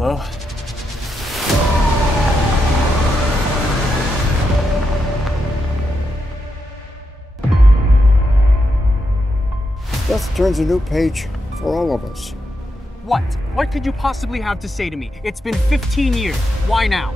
Hello? Death turns a new page for all of us. What? What could you possibly have to say to me? It's been 15 years. Why now?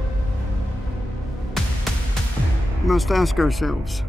We must ask ourselves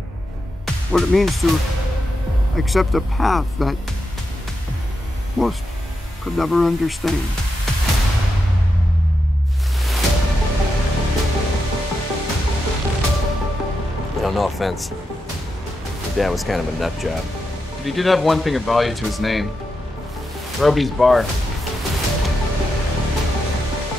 what it means to accept a path that most could never understand. No, no offense. Your dad was kind of a nut job. But he did have one thing of value to his name. Roby's Bar.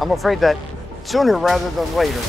I'm afraid that sooner rather than later,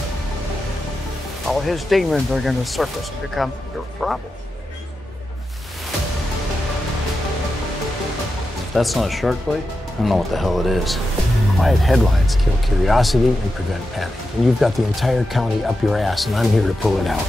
all his demons are going to surface and become your problem. If that's not a shark bite, I don't know what the hell it is. Quiet headlines kill curiosity and prevent panic. And you've got the entire county up your ass, and I'm here to pull it out.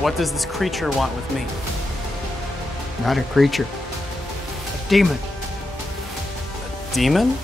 What does this creature want with me? Not a creature, a demon. A demon?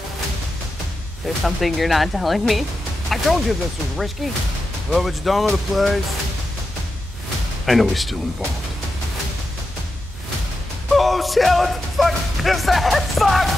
There's something you're not telling me. I told you this was risky. Well, what you done with the place? I know he's still involved. Fuck? Fuck!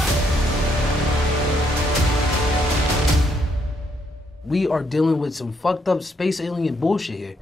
We are dealing with some fucked up space alien bullshit here.